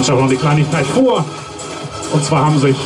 Mannschaft noch eine Kleinigkeit vor. Und zwar haben sich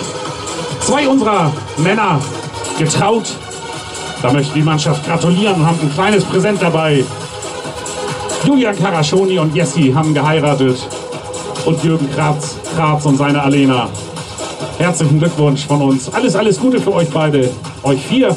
zwei unserer Männer getraut. Da möchte die Mannschaft gratulieren und haben ein kleines Präsent dabei. Julian Karashoni und Jessi haben geheiratet. Und Jürgen Kratz, Kratz und seine Alena. Herzlichen Glückwunsch von uns. Alles, alles Gute für euch beide, euch vier.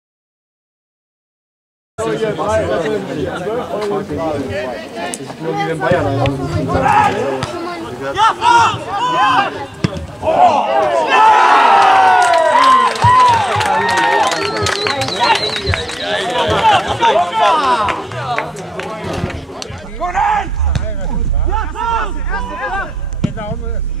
Das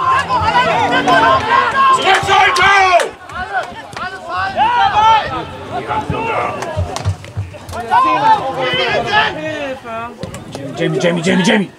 Jamie, Jamie, Jamie, Jamie!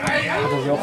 Hat er sie auch.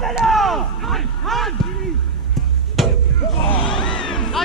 最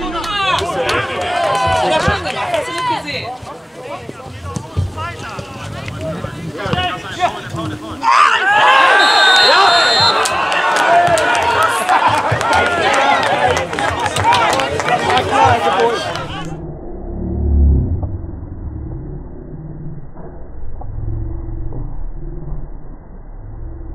高だ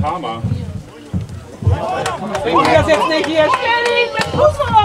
Karma. das jetzt nicht hier. Stelling mit Fußball.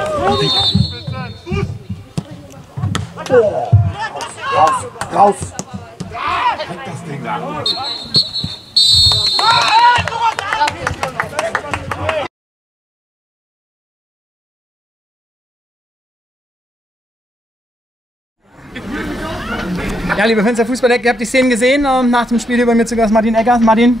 Ja, liebe Fans der Fußballeck, ihr habt die Szenen gesehen. Ähm, nach dem Spiel hier bei mir zu Gast Martin Eggers. Martin,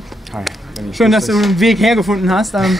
schön, dass du einen Weg hergefunden hast. Ähm,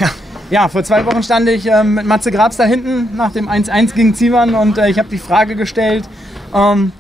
ja. vor zwei Wochen stand ich ähm, mit Matze Grabs da hinten nach dem 1-1 gegen Zivan und äh, ich habe die Frage gestellt, ähm,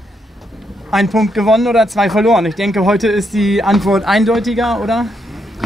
ein Punkt gewonnen oder zwei verloren. Ich denke, heute ist die Antwort eindeutiger, oder?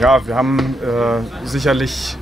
Ja, wir haben äh, sicherlich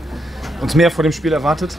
uns mehr vor dem Spiel erwartet.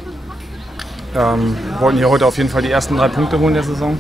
Ähm, wollten hier heute auf jeden Fall die ersten drei Punkte holen der Saison.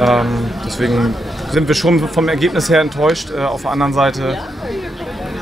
Ähm, deswegen sind wir schon vom Ergebnis her enttäuscht. Äh, auf der anderen Seite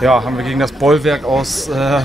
ja, haben wir gegen das Bollwerk aus, äh,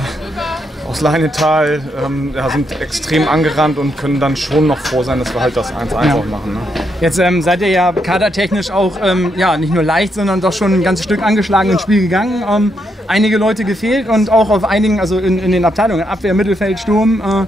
aus Leinetal ähm, ja, sind extrem angerannt und können dann schon noch froh sein, dass wir halt das 1-1 Ja. auch machen. Ne? Jetzt ähm, seid ihr ja kadertechnisch auch ähm, ja, nicht nur leicht, sondern doch schon ein ganzes Stück angeschlagen ins Spiel gegangen. Ähm, einige Leute gefehlt und auch auf einigen, also in, in den Abteilungen, Abwehr, Mittelfeld, Sturm. Äh,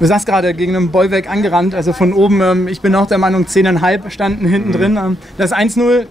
du sagst gerade, gegen einen Bollwerk angerannt, also von oben, ähm, ich bin auch der Meinung, 10,5 standen hinten drin. Ähm, das 1-0,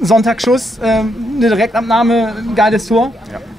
Sonntagsschuss, ähm, eine Direktabnahme, ein geiles Tor.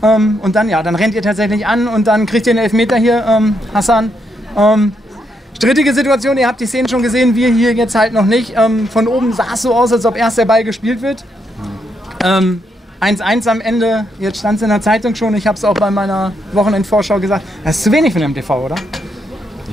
Ähm, und dann, ja, dann rennt ihr tatsächlich an und dann kriegt ihr einen Elfmeter hier, ähm, Hassan. Ähm, Strittige Situation, ihr habt die Szenen schon gesehen, wir hier jetzt halt noch nicht. Ähm, von oben sah es so aus, als ob erst der Ball gespielt wird. Ähm, 1-1 am Ende, jetzt stand es in der Zeitung schon, ich habe es auch bei meiner Wochenendvorschau gesagt, das ist zu wenig für den MTV, oder?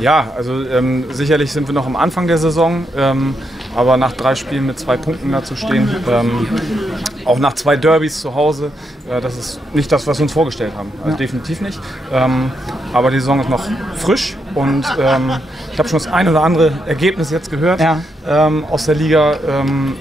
Ja, also ähm, sicherlich sind wir noch am Anfang der Saison, ähm, aber nach drei Spielen mit zwei Punkten da zu stehen, ähm, auch nach zwei Derbys zu Hause, äh, das ist nicht das, was wir uns vorgestellt haben. Also definitiv nicht. Ähm, aber die Saison ist noch frisch und ähm, ich habe schon das ein oder andere Ergebnis jetzt gehört Ja. ähm, aus der Liga. Ähm,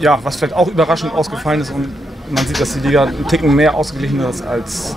ja, was vielleicht auch überraschend ausgefallen ist und man sieht, dass die Liga einen Ticken mehr ausgeglichen ist als,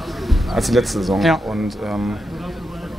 als die letzte Saison. Ja. Und ähm,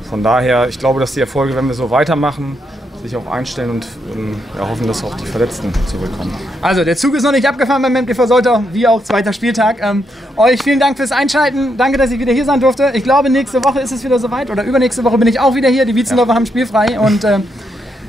von daher, ich glaube, dass die Erfolge, wenn wir so weitermachen, sich auch einstellen und ähm, ja, hoffen, dass auch die Verletzten zurückkommen. Also, der Zug ist noch nicht abgefahren beim MTV Soltau, wie auch zweiter Spieltag. Ähm, euch vielen Dank fürs Einschalten. Danke, dass ich wieder hier sein durfte. Ich glaube, nächste Woche ist es wieder soweit oder übernächste Woche bin ich auch wieder hier. Die Wietzendorfer haben spielfrei und ähm,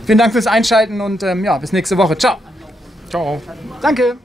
vielen Dank fürs Einschalten und ähm, ja, bis nächste Woche. Ciao. Ciao. Danke.